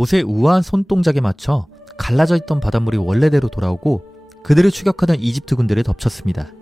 모세의 우아한 손동작에 맞춰 갈라져 있던 바닷물이 원래대로 돌아오고 그들을 추격하던 이집트 군대를 덮쳤습니다.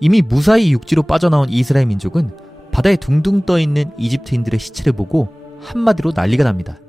이미 무사히 육지로 빠져나온 이스라엘 민족은 바다에 둥둥 떠 있는 이집트인들의 시체를 보고 한마디로 난리가 납니다.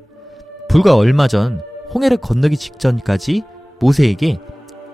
불과 얼마 전 홍해를 건너기 직전까지 모세에게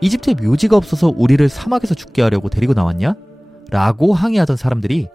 이집트에 묘지가 없어서 우리를 사막에서 죽게 하려고 데리고 나왔냐? 라고 항의하던 사람들이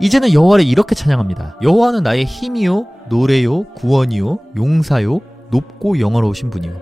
이제는 여호와를 이렇게 찬양합니다. 여호와는 나의 힘이요, 노래요, 구원이요, 용사요, 높고 영화로우신 분이요.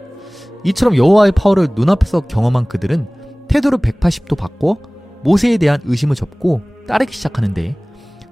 이처럼 여호와의 파워를 눈앞에서 경험한 그들은 태도를 180도 바꿔 모세에 대한 의심을 접고 따르기 시작하는데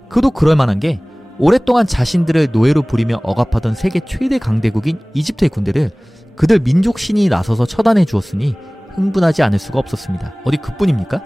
그도 그럴 만한 게 오랫동안 자신들을 노예로 부리며 억압하던 세계 최대 강대국인 이집트의 군대를 그들 민족 신이 나서서 처단해 주었으니 흥분하지 않을 수가 없었습니다. 어디 그뿐입니까?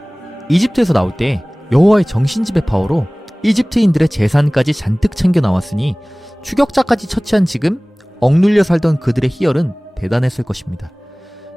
이집트에서 나올 때 여호와의 정신지배 파워로 이집트인들의 재산까지 잔뜩 챙겨 나왔으니 추격자까지 처치한 지금 억눌려 살던 그들의 희열은 대단했을 것입니다.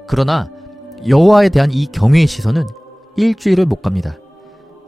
그러나 여호와에 대한 이 경외의 시선은 일주일을 못 갑니다.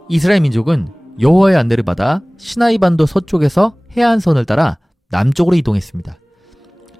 이스라엘 민족은 여호와의 안내를 받아 시나이 반도 서쪽에서 해안선을 따라 남쪽으로 이동했습니다.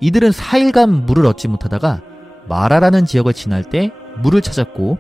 이들은 4일간 물을 얻지 못하다가 마라라는 지역을 지날 때 물을 찾았고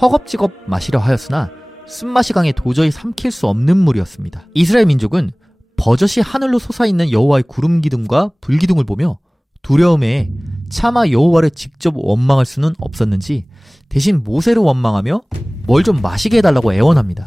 허겁지겁 마시려 하였으나 쓴맛이 강해 도저히 삼킬 수 없는 물이었습니다. 이스라엘 민족은 버젓이 하늘로 솟아있는 여호와의 구름 기둥과 불 기둥을 보며 두려움에 차마 여호와를 직접 원망할 수는 없었는지 대신 모세를 원망하며 뭘 좀 마시게 해달라고 애원합니다.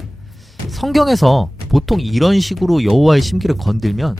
성경에서 보통 이런 식으로 여호와의 심기를 건들면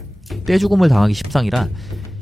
떼죽음을 당하기 십상이라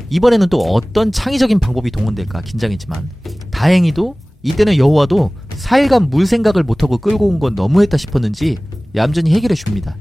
이번에는 또 어떤 창의적인 방법이 동원될까 긴장했지만 다행히도 이때는 여호와도 4일간 물 생각을 못하고 끌고 온 건 너무했다 싶었는지 얌전히 해결해 줍니다.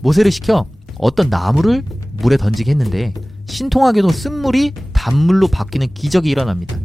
모세를 시켜 어떤 나무를 물에 던지게 했는데 신통하게도 쓴물이 단물로 바뀌는 기적이 일어납니다.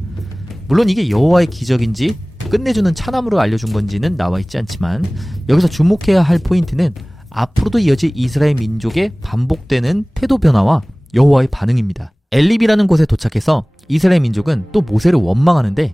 물론 이게 여호와의 기적인지 끝내주는 차나무를 알려준 건지는 나와 있지 않지만 여기서 주목해야 할 포인트는 앞으로도 이어질 이스라엘 민족의 반복되는 태도 변화와 여호와의 반응입니다. 엘립이라는 곳에 도착해서 이스라엘 민족은 또 모세를 원망하는데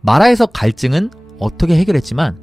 마라에서 갈증은 어떻게 해결했지만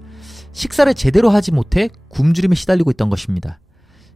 식사를 제대로 하지 못해 굶주림에 시달리고 있던 것입니다.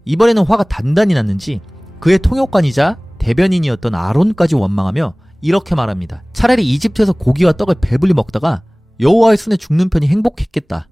이번에는 화가 단단히 났는지 그의 통역관이자 대변인이었던 아론까지 원망하며 이렇게 말합니다. 차라리 이집트에서 고기와 떡을 배불리 먹다가 여호와의 손에 죽는 편이 행복했겠다.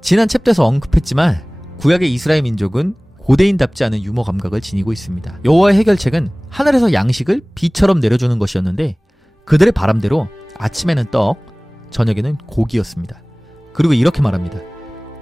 지난 챕터에서 언급했지만 구약의 이스라엘 민족은 고대인답지 않은 유머 감각을 지니고 있습니다. 여호와의 해결책은 하늘에서 양식을 비처럼 내려주는 것이었는데 그들의 바람대로 아침에는 떡, 저녁에는 고기였습니다. 그리고 이렇게 말합니다.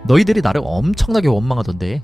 너희들이 나를 엄청나게 원망하던데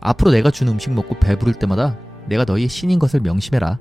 앞으로 내가 주는 음식 먹고 배부를 때마다 내가 너희의 신인 것을 명심해라.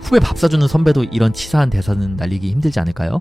후배 밥 사주는 선배도 이런 치사한 대사는 날리기 힘들지 않을까요?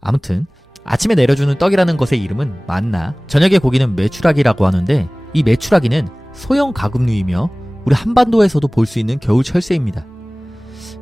아무튼 아침에 내려주는 떡이라는 것의 이름은 만나, 저녁의 고기는 메추라기라고 하는데 이 메추라기는 소형 가금류이며 우리 한반도에서도 볼 수 있는 겨울 철새입니다.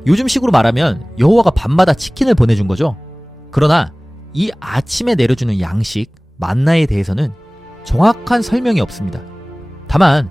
요즘식으로 말하면 여호와가 밤마다 치킨을 보내준 거죠. 그러나 이 아침에 내려주는 양식, 만나에 대해서는 정확한 설명이 없습니다. 다만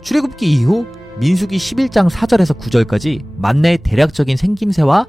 출애굽기 이후 민수기 11장 4절에서 9절까지 만나의 대략적인 생김새와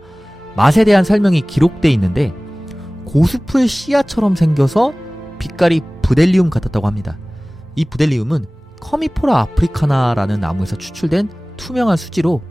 맛에 대한 설명이 기록돼 있는데 고수풀 씨앗처럼 생겨서 빛깔이 부델리움 같았다고 합니다. 이 부델리움은 커미포라 아프리카나라는 나무에서 추출된 투명한 수지로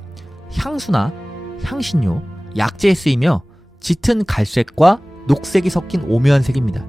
향수나 향신료, 약재에 쓰이며 짙은 갈색과 녹색이 섞인 오묘한 색입니다.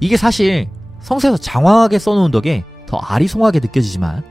이게 사실 성서에서 장황하게 써놓은 덕에 더 아리송하게 느껴지지만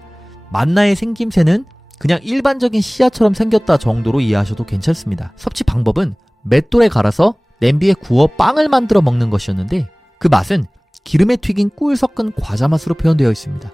만나의 생김새는 그냥 일반적인 씨앗처럼 생겼다 정도로 이해하셔도 괜찮습니다. 섭취 방법은 맷돌에 갈아서 냄비에 구워 빵을 만들어 먹는 것이었는데 그 맛은 기름에 튀긴 꿀 섞은 과자 맛으로 표현되어 있습니다.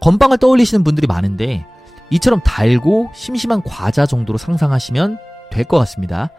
건빵을 떠올리시는 분들이 많은데 이처럼 달고 심심한 과자 정도로 상상하시면 될 것 같습니다.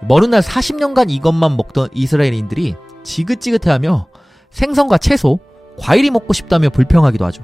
먼 훗날 40년간 이것만 먹던 이스라엘인들이 지긋지긋해하며 생선과 채소, 과일이 먹고 싶다며 불평하기도 하죠.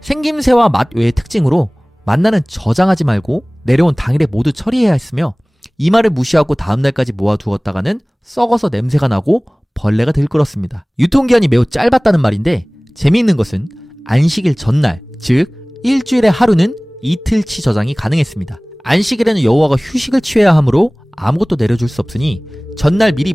생김새와 맛 외의 특징으로 만나는 저장하지 말고 내려온 당일에 모두 처리해야 했으며 이 말을 무시하고 다음날까지 모아두었다가는 썩어서 냄새가 나고 벌레가 들끓었습니다. 유통기한이 매우 짧았다는 말인데 재미있는 것은 안식일 전날, 즉 일주일의 하루는 이틀치 저장이 가능했습니다. 안식일에는 여호와가 휴식을 취해야 하므로 아무것도 내려줄 수 없으니 전날 미리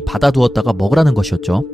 받아두었다가 먹으라는 것이었죠.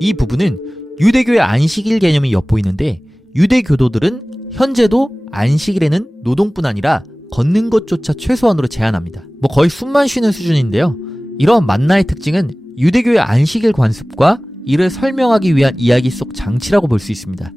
이 부분은 유대교의 안식일 개념이 엿보이는데 유대교도들은 현재도 안식일에는 노동뿐 아니라 걷는 것조차 최소한으로 제한합니다. 뭐 거의 숨만 쉬는 수준인데요. 이런 만나의 특징은 유대교의 안식일 관습과 이를 설명하기 위한 이야기 속 장치라고 볼 수 있습니다.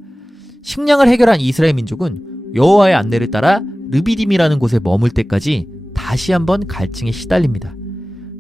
식량을 해결한 이스라엘 민족은 여호와의 안내를 따라 르비딤이라는 곳에 머물 때까지 다시 한번 갈증에 시달립니다.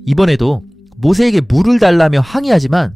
이번에도 모세에게 물을 달라며 항의하지만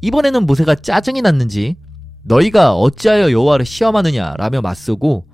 이번에는 모세가 짜증이 났는지 너희가 어찌하여 여호와를 시험하느냐라며 맞서고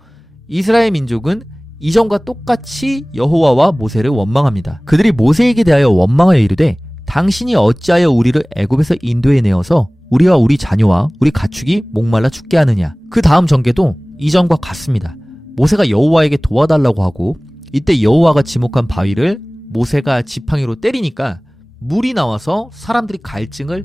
이스라엘 민족은 이전과 똑같이 여호와와 모세를 원망합니다. 그들이 모세에게 대하여 원망하여 이르되 당신이 어찌하여 우리를 애굽에서 인도해 내어서 우리와 우리 자녀와 우리 가축이 목말라 죽게 하느냐. 그 다음 전개도 이전과 같습니다. 모세가 여호와에게 도와달라고 하고 이때 여호와가 지목한 바위를 모세가 지팡이로 때리니까 물이 나와서 사람들이 갈증을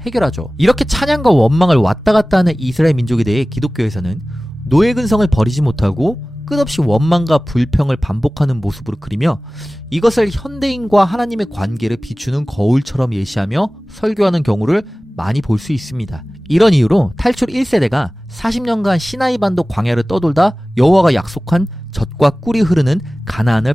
해결하죠. 이렇게 찬양과 원망을 왔다 갔다 하는 이스라엘 민족에 대해 기독교에서는 노예 근성을 버리지 못하고 끝없이 원망과 불평을 반복하는 모습으로 그리며 이것을 현대인과 하나님의 관계를 비추는 거울처럼 예시하며 설교하는 경우를 많이 볼 수 있습니다. 이런 이유로 탈출 1세대가 40년간 시나이 반도 광야를 떠돌다 여호와가 약속한 젖과 꿀이 흐르는 가나안을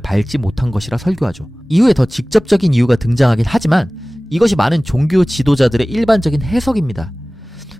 밟지 못한 것이라 설교하죠. 이후에 더 직접적인 이유가 등장하긴 하지만 이것이 많은 종교 지도자들의 일반적인 해석입니다.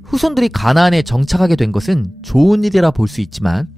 후손들이 가나안에 정착하게 된 것은 좋은 일이라 볼 수 있지만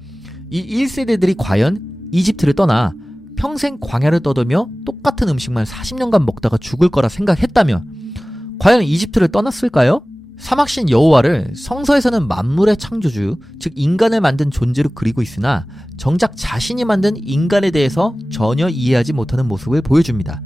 이 1세대들이 과연 이집트를 떠나 평생 광야를 떠돌며 똑같은 음식만 40년간 먹다가 죽을 거라 생각했다면 과연 이집트를 떠났을까요? 사막신 여호와를 성서에서는 만물의 창조주, 즉 인간을 만든 존재로 그리고 있으나 정작 자신이 만든 인간에 대해서 전혀 이해하지 못하는 모습을 보여줍니다.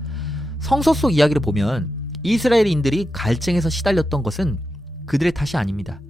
성서 속 이야기를 보면 이스라엘인들이 갈증에서 시달렸던 것은 그들의 탓이 아닙니다.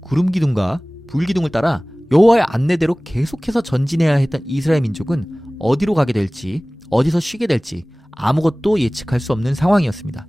구름 기둥과 불 기둥을 따라 여호와의 안내대로 계속해서 전진해야 했던 이스라엘 민족은 어디로 가게 될지, 어디서 쉬게 될지 아무것도 예측할 수 없는 상황이었습니다.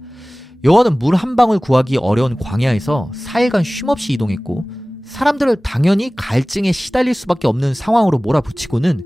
여호와는 물 한 방울 구하기 어려운 광야에서 4일간 쉼없이 이동했고 사람들을 당연히 갈증에 시달릴 수밖에 없는 상황으로 몰아붙이고는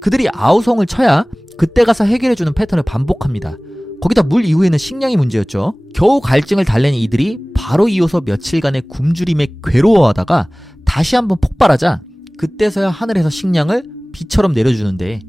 그들이 아우성을 쳐야 그때 가서 해결해주는 패턴을 반복합니다. 거기다 물 이후에는 식량이 문제였죠. 겨우 갈증을 달래는 이들이 바로 이어서 며칠간의 굶주림에 괴로워하다가 다시 한번 폭발하자 그때서야 하늘에서 식량을 비처럼 내려주는데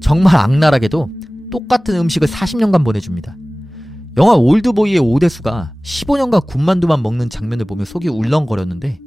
정말 악랄하게도 똑같은 음식을 40년간 보내줍니다. 영화 올드보이의 오대수가 15년간 군만두만 먹는 장면을 보며 속이 울렁거렸는데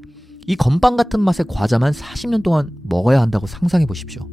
이 건빵 같은 맛의 과자만 40년 동안 먹어야 한다고 상상해 보십시오.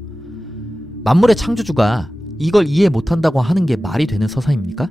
만물의 창조주가 이걸 이해 못한다고 하는 게 말이 되는 서사입니까?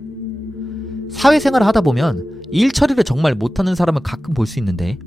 사회생활을 하다 보면 일 처리를 정말 못하는 사람을 가끔 볼 수 있는데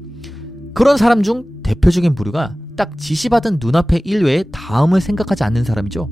그런 사람 중 대표적인 부류가 딱 지시받은 눈앞의 일 외에 다음을 생각하지 않는 사람이죠.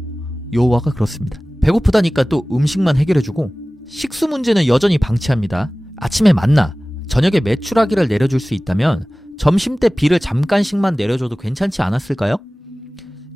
여호와가 그렇습니다. 배고프다니까 또 음식만 해결해주고 식수 문제는 여전히 방치합니다. 아침에 만나, 저녁에 매출하기를 내려줄 수 있다면 점심 때 비를 잠깐씩만 내려줘도 괜찮지 않았을까요?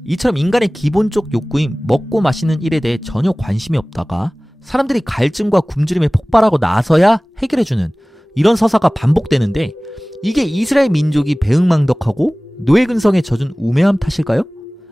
이처럼 인간의 기본적 욕구인 먹고 마시는 일에 대해 전혀 관심이 없다가 사람들이 갈증과 굶주림에 폭발하고 나서야 해결해주는 이런 서사가 반복되는데 이게 이스라엘 민족이 배응망덕하고 노예근성에 젖은 우매함 탓일까요?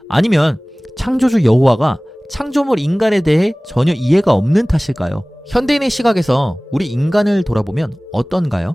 아니면 창조주 여호와가 창조물 인간에 대해 전혀 이해가 없는 탓일까요? 현대인의 시각에서 우리 인간을 돌아보면 어떤가요?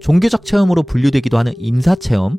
종교적 체험으로 분류되기도 하는 임사체험,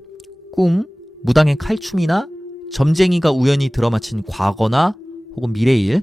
꿈, 무당의 칼춤이나 점쟁이가 우연히 들어맞힌 과거나 혹은 미래일,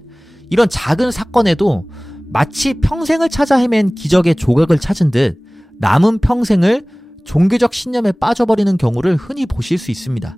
이런 작은 사건에도 마치 평생을 찾아 헤맨 기적의 조각을 찾은 듯 남은 평생을 종교적 신념에 빠져버리는 경우를 흔히 보실 수 있습니다.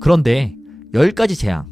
그런데 10가지 재앙,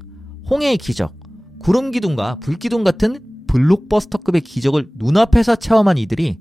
홍해의 기적, 구름 기둥과 불 기둥 같은 블록버스터급의 기적을 눈앞에서 체험한 이들이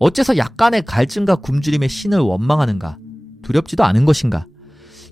어째서 약간의 갈증과 굶주림의 신을 원망하는가? 두렵지도 않은 것인가?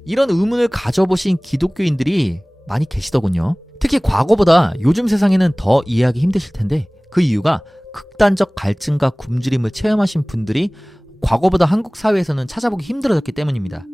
이런 의문을 가져보신 기독교인들이 많이 계시더군요. 특히 과거보다 요즘 세상에는 더 이해하기 힘드실 텐데 그 이유가 극단적 갈증과 굶주림을 체험하신 분들이 과거보다 한국 사회에서는 찾아보기 힘들어졌기 때문입니다.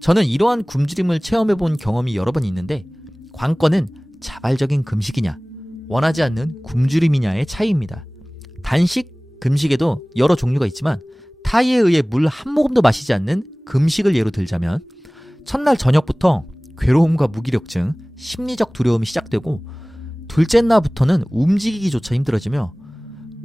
저는 이러한 굶주림을 체험해본 경험이 여러 번 있는데 관건은 자발적인 금식이냐 원하지 않는 굶주림이냐의 차이입니다. 단식, 금식에도 여러 종류가 있지만 타이에 의해 물 한 모금도 마시지 않는 금식을 예로 들자면 첫날 저녁부터 괴로움과 무기력증, 심리적 두려움이 시작되고 둘째 날부터는 움직이기조차 힘들어지며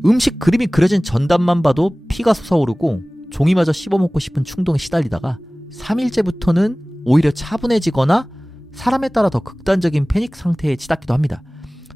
음식 그림이 그려진 전단만 봐도 피가 솟아오르고 종이마저 씹어먹고 싶은 충동에 시달리다가 3일째부터는 오히려 차분해지거나 사람에 따라 더 극단적인 패닉 상태에 치닫기도 합니다.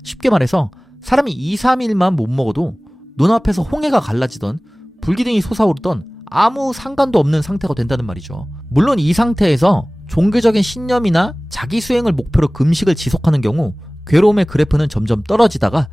쉽게 말해서 사람이 2, 3일만 못 먹어도 눈앞에서 홍해가 갈라지던 불기둥이 솟아오르던 아무 상관도 없는 상태가 된다는 말이죠. 물론 이 상태에서 종교적인 신념이나 자기 수행을 목표로 금식을 지속하는 경우 괴로움의 그래프는 점점 떨어지다가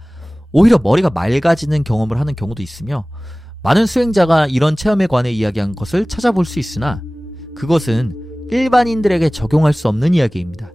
오히려 머리가 맑아지는 경험을 하는 경우도 있으며 많은 수행자가 이런 체험에 관해 이야기한 것을 찾아볼 수 있으나 그것은 일반인들에게 적용할 수 없는 이야기입니다.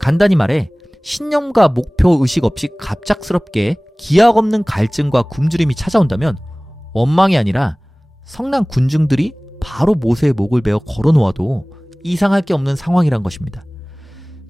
간단히 말해 신념과 목표 의식 없이 갑작스럽게 기약 없는 갈증과 굶주림이 찾아온다면 원망이 아니라 성난 군중들이 바로 모세의 목을 베어 걸어 놓아도 이상할 게 없는 상황이란 것입니다.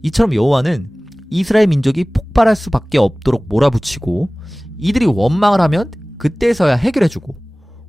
이처럼 여호와는 이스라엘 민족이 폭발할 수밖에 없도록 몰아붙이고 이들이 원망을 하면 그때서야 해결해주고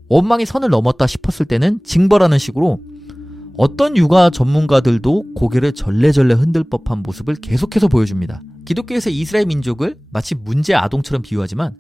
원망이 선을 넘었다 싶었을 때는 징벌하는 식으로 어떤 육아 전문가들도 고개를 절레절레 흔들 법한 모습을 계속해서 보여줍니다. 기독교에서 이스라엘 민족을 마치 문제 아동처럼 비유하지만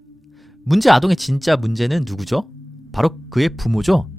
문제 아동의 진짜 문제는 누구죠? 바로 그의 부모죠.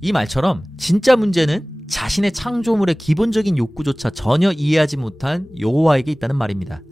이 말처럼 진짜 문제는 자신의 창조물의 기본적인 욕구조차 전혀 이해하지 못한 여호와에게 있다는 말입니다.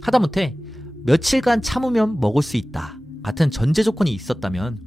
하다못해 며칠간 참으면 먹을 수 있다 같은 전제 조건이 있었다면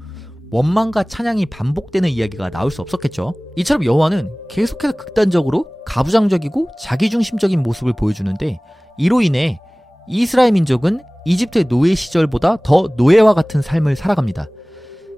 원망과 찬양이 반복되는 이야기가 나올 수 없었겠죠. 이처럼 여호와는 계속해서 극단적으로 가부장적이고 자기중심적인 모습을 보여주는데 이로 인해 이스라엘 민족은 이집트의 노예 시절보다 더 노예와 같은 삶을 살아갑니다.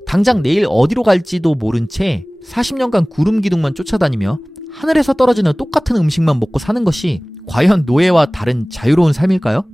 당장 내일 어디로 갈지도 모른 채 40년간 구름 기둥만 쫓아다니며 하늘에서 떨어지는 똑같은 음식만 먹고 사는 것이 과연 노예와 다른 자유로운 삶일까요?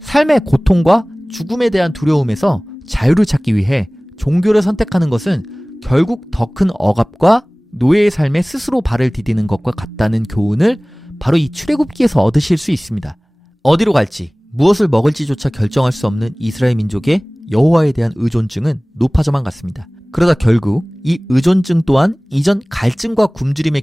삶의 고통과 죽음에 대한 두려움에서 자유를 찾기 위해 종교를 선택하는 것은 결국 더 큰 억압과 노예의 삶에 스스로 발을 디디는 것과 같다는 교훈을 바로 이 출애굽기에서 얻으실 수 있습니다. 어디로 갈지, 무엇을 먹을지조차 결정할 수 없는 이스라엘 민족의 여호와에 대한 의존증은 높아져만 갔습니다. 그러다 결국 이 의존증 또한 이전 갈증과 굶주림의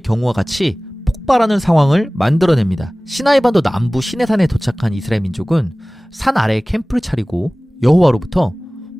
경우와 같이 폭발하는 상황을 만들어냅니다. 시나이반도 남부 시내산에 도착한 이스라엘 민족은 산 아래에 캠프를 차리고 여호와로부터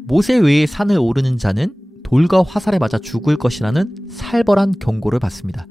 모세 외에 산을 오르는 자는 돌과 화살에 맞아 죽을 것이라는 살벌한 경고를 받습니다.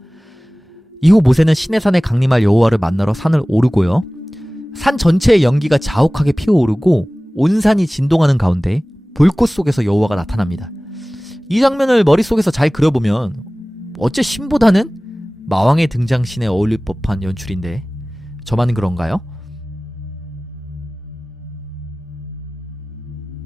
이후 모세는 시내산에 강림할 여호와를 만나러 산을 오르고요. 산 전체의 연기가 자욱하게 피어오르고 온 산이 진동하는 가운데 불꽃 속에서 여호와가 나타납니다. 이 장면을 머릿속에서 잘 그려보면 어째 신보다는 마왕의 등장신에 어울릴 법한 연출인데 저만 그런가요?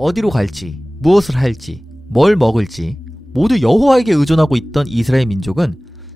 어디로 갈지, 무엇을 할지, 뭘 먹을지 모두 여호와에게 의존하고 있던 이스라엘 민족은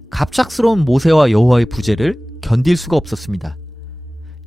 갑작스러운 모세와 여호와의 부재를 견딜 수가 없었습니다.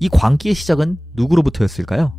이 광기의 시작은 누구로부터였을까요?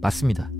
맞습니다.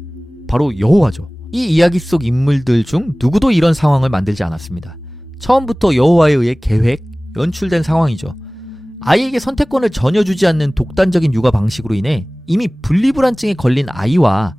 바로 여호와죠. 이 이야기 속 인물들 중 누구도 이런 상황을 만들지 않았습니다. 처음부터 여호와에 의해 계획, 연출된 상황이죠. 아이에게 선택권을 전혀 주지 않는 독단적인 육아 방식으로 인해 이미 분리불안증에 걸린 아이와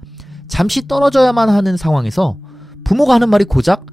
잠시 떨어져야만 하는 상황에서 부모가 하는 말이 고작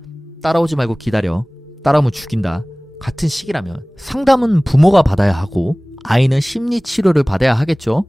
따라오지 말고 기다려. 따라오면 죽인다. 같은 시기라면 상담은 부모가 받아야 하고 아이는 심리 치료를 받아야 하겠죠.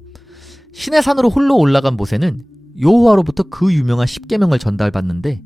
신의 산으로 홀로 올라간 모세는 여호와로부터 그 유명한 십계명을 전달받는데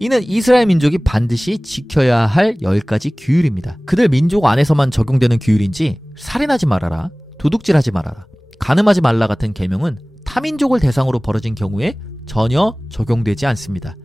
이는 이스라엘 민족이 반드시 지켜야 할 10가지 규율입니다. 그들 민족 안에서만 적용되는 규율인지 살인하지 말아라, 도둑질하지 말아라, 가늠하지 말라 같은 계명은 타민족을 대상으로 벌어진 경우에 전혀 적용되지 않습니다.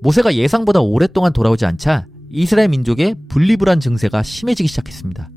모세가 예상보다 오랫동안 돌아오지 않자 이스라엘 민족의 분리불안 증세가 심해지기 시작했습니다.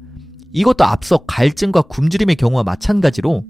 이것도 앞서 갈증과 굶주림의 경우와 마찬가지로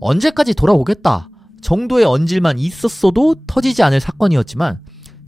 언제까지 돌아오겠다 정도의 언질만 있었어도 터지지 않을 사건이었지만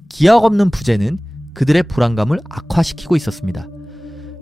기약 없는 부재는 그들의 불안감을 악화시키고 있었습니다.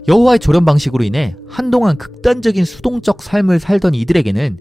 여호와의 조련 방식으로 인해 한동안 극단적인 수동적 삶을 살던 이들에게는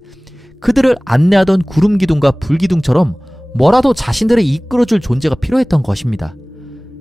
그들을 안내하던 구름 기둥과 불 기둥처럼 뭐라도 자신들을 이끌어줄 존재가 필요했던 것입니다.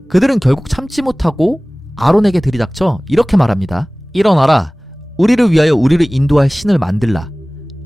그들은 결국 참지 못하고 아론에게 들이닥쳐 이렇게 말합니다. 일어나라. 우리를 위하여 우리를 인도할 신을 만들라.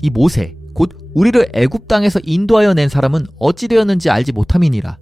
이 모세, 곧 우리를 애굽 땅에서 인도하여 낸 사람은 어찌 되었는지 알지 못함이니라.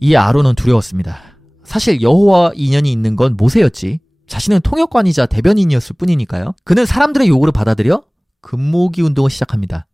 이 아론은 두려웠습니다. 사실 여호와 인연이 있는 건 모세였지. 자신은 통역관이자 대변인이었을 뿐이니까요. 그는 사람들의 요구를 받아들여 금모기 운동을 시작합니다.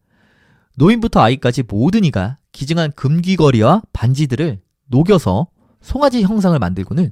노인부터 아이까지 모든 이가 기증한 금귀걸이와 반지들을 녹여서 송아지 형상을 만들고는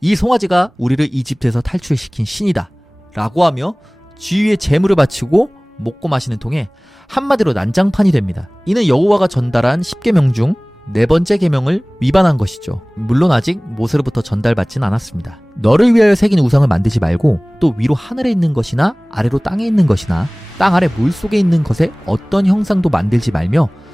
이 송아지가 우리를 이집트에서 탈출시킨 신이다. 라고 하며 주위에 재물을 바치고 먹고 마시는 통에 한마디로 난장판이 됩니다. 이는 여호와가 전달한 10계명 중 네 번째 계명을 위반한 것이죠. 물론 아직 모세로부터 전달받진 않았습니다. 너를 위하여 새긴 우상을 만들지 말고 또 위로 하늘에 있는 것이나 아래로 땅에 있는 것이나 땅 아래 물 속에 있는 것에 어떤 형상도 만들지 말며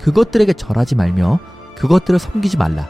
그것들에게 절하지 말며 그것들을 섬기지 말라.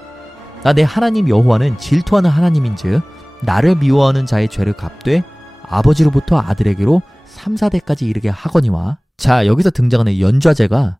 나 내 하나님 여호와는 질투하는 하나님인즉 나를 미워하는 자의 죄를 갚되 아버지로부터 아들에게로 3, 4대까지 이르게 하거니와 자 여기서 등장하는 연좌제가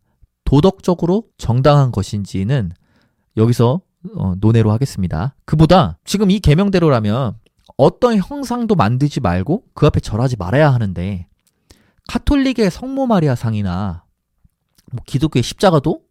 도덕적으로 정당한 것인지는 여기서 어, 논의로 하겠습니다. 그보다 지금 이 계명대로라면 어떤 형상도 만들지 말고 그 앞에 절하지 말아야 하는데 카톨릭의 성모 마리아 상이나 뭐 기독교의 십자가도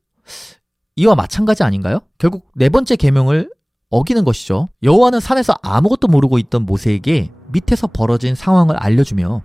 이와 마찬가지 아닌가요? 결국 네 번째 계명을 어기는 것이죠. 여호와는 산에서 아무것도 모르고 있던 모세에게 밑에서 벌어진 상황을 알려주며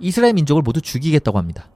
이스라엘 민족을 모두 죽이겠다고 합니다.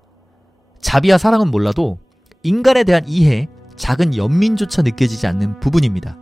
자비와 사랑은 몰라도 인간에 대한 이해, 작은 연민조차 느껴지지 않는 부분입니다.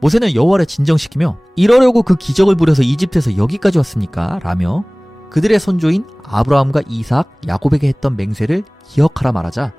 모세는 여호와를 진정시키며 이러려고 그 기적을 부려서 이집트에서 여기까지 왔습니까? 라며 그들의 선조인 아브라함과 이삭, 야곱에게 했던 맹세를 기억하라 말하자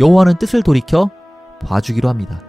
여호와는 뜻을 돌이켜 봐주기로 합니다.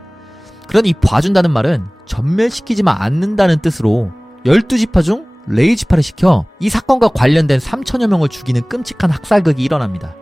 그런 이 봐준다는 말은 전멸시키지만 않는다는 뜻으로 12지파 중 레이지파를 시켜 이 사건과 관련된 3천여 명을 죽이는 끔찍한 학살극이 일어납니다.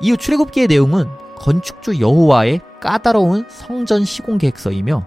이후 출애굽기의 내용은 건축주 여호와의 까다로운 성전 시공 계획서이며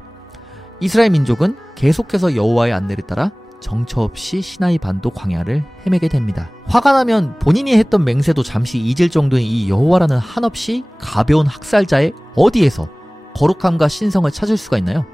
이스라엘 민족은 계속해서 여호와의 안내를 따라 정처 없이 시나이 반도 광야를 헤매게 됩니다. 화가 나면 본인이 했던 맹세도 잠시 잊을 정도인 이 여호와라는 한없이 가벼운 학살자의 어디에서 거룩함과 신성을 찾을 수가 있나요?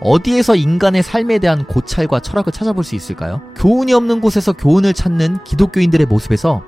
어디에서 인간의 삶에 대한 고찰과 철학을 찾아볼 수 있을까요? 교훈이 없는 곳에서 교훈을 찾는 기독교인들의 모습에서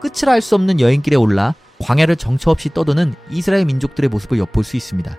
끝을 알 수 없는 여행길에 올라 광야를 정처 없이 떠도는 이스라엘 민족들의 모습을 엿볼 수 있습니다.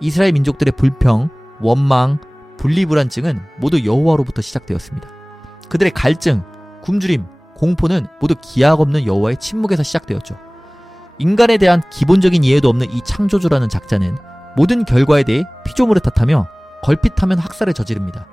이스라엘 민족들의 불평, 원망, 분리불안증은 모두 여호와로부터 시작되었습니다. 그들의 갈증, 굶주림, 공포는 모두 기약 없는 여호와의 침묵에서 시작되었죠. 인간에 대한 기본적인 이해도 없는 이 창조주라는 작자는 모든 결과에 대해 피조물을 탓하며 걸핏하면 학살을 저지릅니다.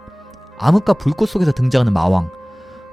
암흑과 불꽃 속에서 등장하는 마왕,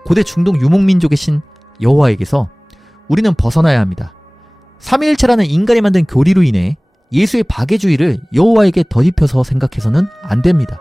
고대 중동 유목민족의 신 여호와에게서 우리는 벗어나야 합니다. 삼위일체라는 인간이 만든 교리로 인해 예수의 박해주의를 여호와에게 덧입혀서 생각해서는 안 됩니다.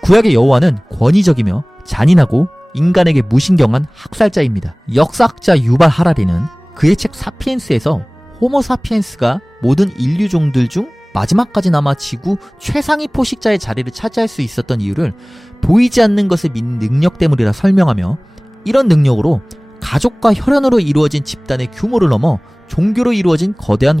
구약의 여호와는 권위적이며 잔인하고 인간에게 무신경한 학살자입니다. 역사학자 유발 하라리는 그의 책 사피엔스에서 호모 사피엔스가 모든 인류종들 중 마지막까지 남아 지구 최상위 포식자의 자리를 차지할 수 있었던 이유를 보이지 않는 것을 믿는 능력 때문이라 설명하며 이런 능력으로 가족과 혈연으로 이루어진 집단의 규모를 넘어 종교로 이루어진 거대한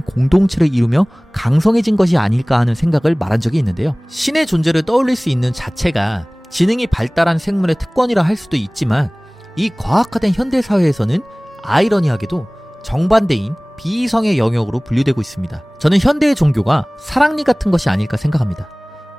공동체를 이루며 강성해진 것이 아닐까 하는 생각을 말한 적이 있는데요. 신의 존재를 떠올릴 수 있는 자체가 지능이 발달한 생물의 특권이라 할 수도 있지만 이 과학화된 현대 사회에서는 아이러니하게도 정반대인 비이성의 영역으로 분류되고 있습니다. 저는 현대의 종교가 사랑니 같은 것이 아닐까 생각합니다.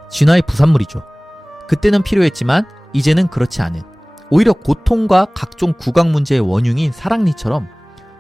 진화의 부산물이죠. 그때는 필요했지만 이제는 그렇지 않은 오히려 고통과 각종 구강 문제의 원흉인 사랑니처럼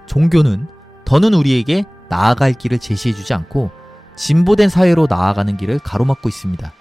종교는 더는 우리에게 나아갈 길을 제시해주지 않고 진보된 사회로 나아가는 길을 가로막고 있습니다.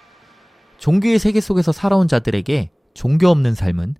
종교의 세계 속에서 살아온 자들에게 종교 없는 삶은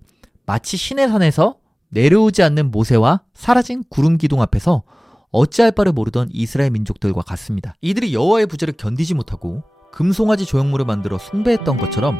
마치 신의 산에서 내려오지 않는 모세와 사라진 구름 기둥 앞에서 어찌할 바를 모르던 이스라엘 민족들과 같습니다. 이들이 여호와의 부재를 견디지 못하고 금송아지 조형물을 만들어 숭배했던 것처럼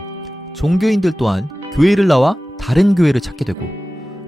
종교인들 또한 교회를 나와 다른 교회를 찾게 되고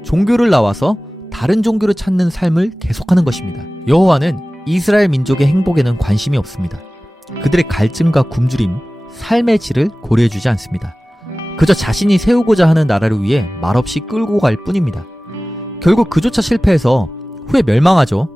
종교를 나와서 다른 종교를 찾는 삶을 계속하는 것입니다. 여호와는 이스라엘 민족의 행복에는 관심이 없습니다. 그들의 갈증과 굶주림, 삶의 질을 고려해주지 않습니다. 그저 자신이 세우고자 하는 나라를 위해 말없이 끌고 갈 뿐입니다. 결국 그조차 실패해서 후에 멸망하죠.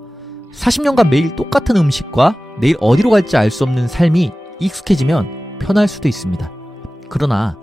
40년간 매일 똑같은 음식과 내일 어디로 갈지 알 수 없는 삶이 익숙해지면 편할 수도 있습니다. 그러나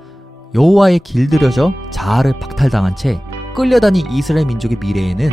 여호와의 길들여져 자아를 박탈당한 채 끌려다닌 이스라엘 민족의 미래에는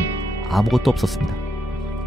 아무것도 없었습니다.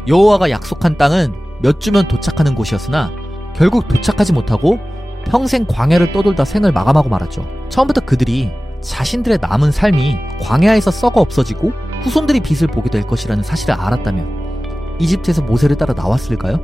여호와가 약속한 땅은 몇 주면 도착하는 곳이었으나 결국 도착하지 못하고 평생 광야를 떠돌다 생을 마감하고 말았죠. 처음부터 그들이 자신들의 남은 삶이 광야에서 썩어 없어지고 후손들이 빛을 보게 될 것이라는 사실을 알았다면 이집트에서 모세를 따라 나왔을까요?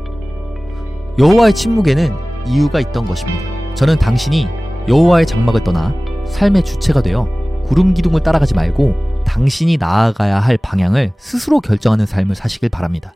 여호와의 침묵에는 이유가 있던 것입니다. 저는 당신이 여호와의 장막을 떠나 삶의 주체가 되어 구름 기둥을 따라가지 말고 당신이 나아가야 할 방향을 스스로 결정하는 삶을 사시길 바랍니다.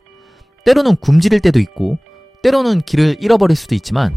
때로는 굶주릴 때도 있고, 때로는 길을 잃어버릴 수도 있지만,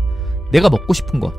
내가 먹고 싶은 것,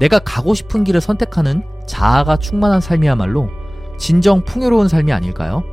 내가 가고 싶은 길을 선택하는 자아가 충만한 삶이야말로 진정 풍요로운 삶이 아닐까요?